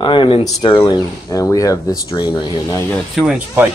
I am in Sterling, and we have this drain right here. Now you got a two-inch pipe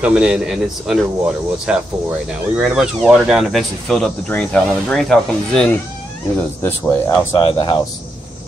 coming in, and it's underwater. Well, it's half full right now. We ran a bunch of water down, eventually filled up the drain tile. Now the drain tile comes in and goes this way, outside of the house.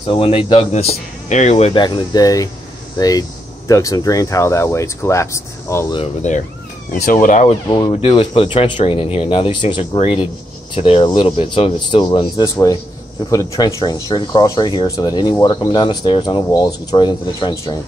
So when they dug this area way back in the day, they dug some drain tile that way. It's collapsed all the way over there. And so what I would, what we would do is put a trench drain in here. Now these things are graded to there a little bit. Some of it still runs this way. We put a trench drain straight across right here so that any water coming down the stairs on the walls gets right into the trench drain.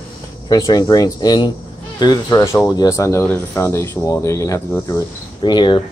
Trench drain drains in through the threshold. Yes, I know there's a foundation wall there. You're going to have to go through it. Bring here,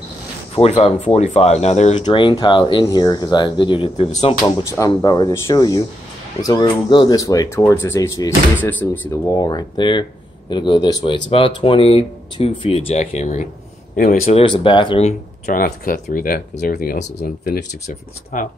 45 and 45. Now there's drain tile in here because I videoed it through the sump pump, which I'm about ready to show you. And so we'll go this way towards this HVAC system. You see the wall right there. It'll go this way. It's about 22 feet of jackhammering. Anyway, so there's a bathroom. Try not to cut through that because everything else is unfinished except for this tile.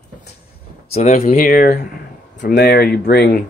So then from here, from there, you bring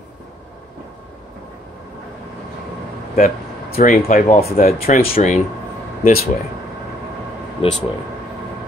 that drain pipe off of that trench drain this way. This way.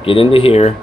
Get into here,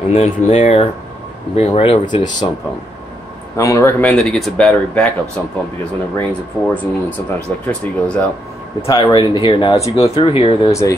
and then from there, bring it right over to this sump pump. Now I'm going to recommend that he gets a battery backup sump pump because when it rains, it pours, and when sometimes electricity goes out, you tie right into here. Now, as you go through here, there's a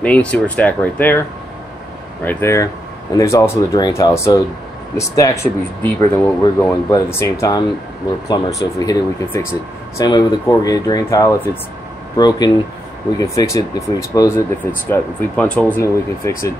main sewer stack right there, right there, and there's also the drain tile. So the stack should be deeper than what we're going, but at the same time, we're plumbers, so if we hit it, we can fix it. Same way with the corrugated drain tile. If it's broken, we can fix it. If we expose it, if it's got, if we punch holes in it, we can fix it.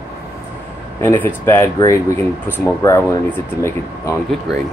And if it's bad grade, we can put some more gravel underneath it to make it on good grade.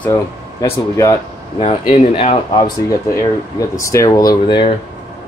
So that's what we got. Now in and out, obviously you got the air, you got the stairwell over there.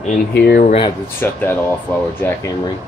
In here, we're gonna have to shut that off while we're jackhammering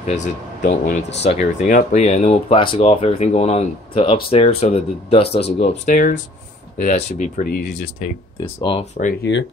because it don't want it to suck everything up. But yeah, and then we'll plastic off everything going on to upstairs so that the dust doesn't go upstairs. That should be pretty easy. Just take this off right here,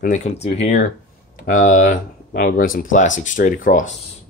and then come through here. Uh, I would run some plastic straight across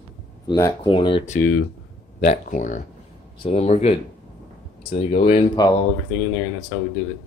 from that corner to that corner. So then we're good. So you go in, pile all everything in there, and that's how we do it.